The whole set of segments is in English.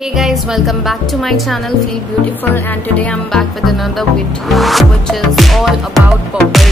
Hey guys, welcome back to my channel Feel Beautiful and today I'm back with another video which is all about purplle.com.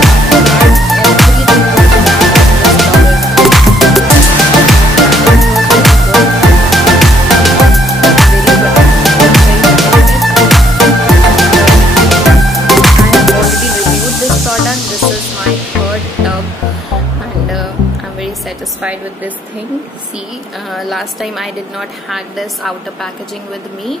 satisfied with this thing. See, uh, last time I did not had this outer packaging with me.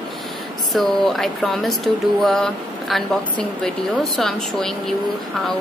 So I promised to do a unboxing video. So I'm showing you how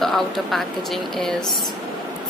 the outer packaging is.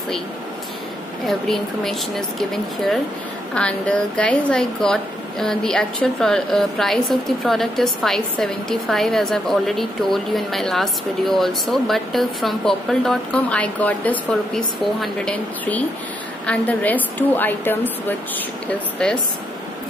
See, every information is given here. And uh, guys, I got uh, the actual uh, price of the product is 575 as I've already told you in my last video also. But uh, from purplle.com I got this for rupees 403 and the rest two items which is this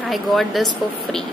I got this for free.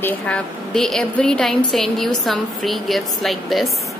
They have they every time send you some free gifts like this.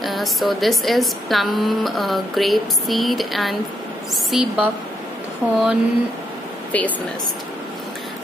Uh, so this is plum uh, grape seed and sea buckthorn face mist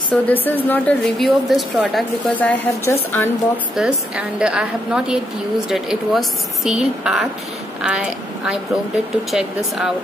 so this is not a review of this product because I have just unboxed this and I have not yet used it. It was sealed packed I I broke it to check this out.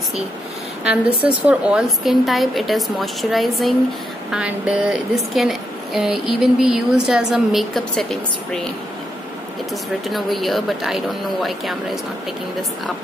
See. And this is for all skin type. It is moisturizing and uh, this can uh, even be used as a makeup setting spray. It is written over here but I don't know why camera is not picking this up.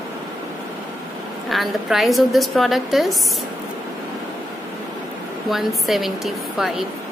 And the price of this product is 175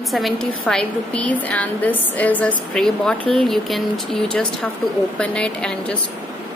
175 rupees and this is a spray bottle. You can you just have to open it and just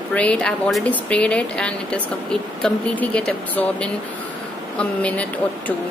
spray it. I've already sprayed it and it is it completely get absorbed in a minute or two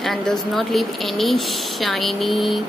and does not leave any shiny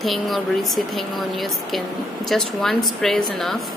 thing or greasy thing on your skin. Just one spray is enough.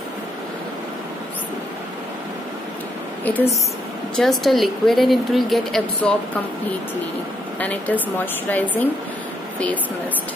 It is just a liquid and it will get absorbed completely and it is moisturizing face mist.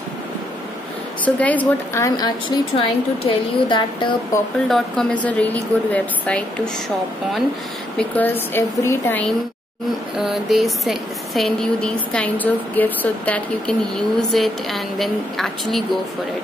So guys what i'm actually trying to tell you that uh, purplle.com is a really good website to shop on because every time uh, they se send you these kinds of gifts so that you can use it and then actually go for it.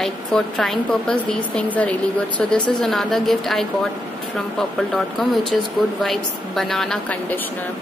Like for trying purpose these things are really good. So this is another gift i got from purplle.com which is good vibes banana conditioner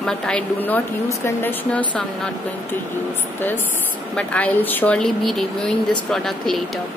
but I do not use conditioner so I'm not going to use this. But I'll surely be reviewing this product later.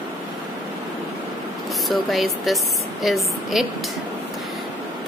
So guys this is it.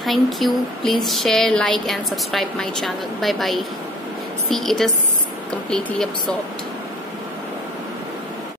Thank you. Please share like and subscribe my channel. Bye bye see it is completely absorbed